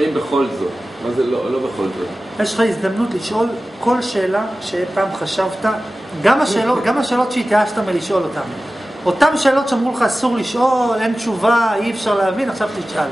אם בכל זאת, מה זה לא, לא בכל זאת? יש לך הזדמנות לשאול כל שאלה שאי פעם חשבת, גם השאלות, גם השאלות שהתייאשת מלשאול אותן. אותן שאלות שאמרו לך אסור לשאול, אין תשובה, אי אפשר להבין, עכשיו תשאל.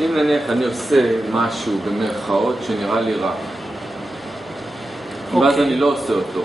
אם נניח אני עושה משהו במרכאות שנראה לי רע, ואז אוקיי. אני לא עושה אותו,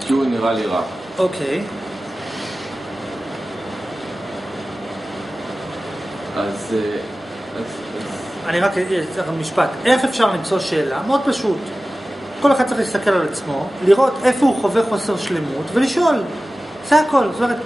כי הוא נראה לי רע. אוקיי. אז, אה, אני רק אצטרך משפט. איך אפשר למצוא שאלה? מאוד פשוט. כל אחד צריך להסתכל על עצמו, לראות איפה הוא חווה חוסר שלמות ולשאול. זה הכל. זאת אומרת,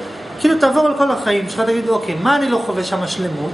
כאילו תעבור על כל החיים שלך, תגיד, אוקיי, מה אני לא חווה שם שלמות?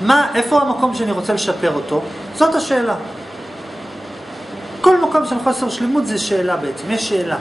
מה, איפה המקום שאני רוצה לשפר אותו? זאת השאלה. כל מקום של חוסר שלמות זה שאלה בעצם, יש שאלה.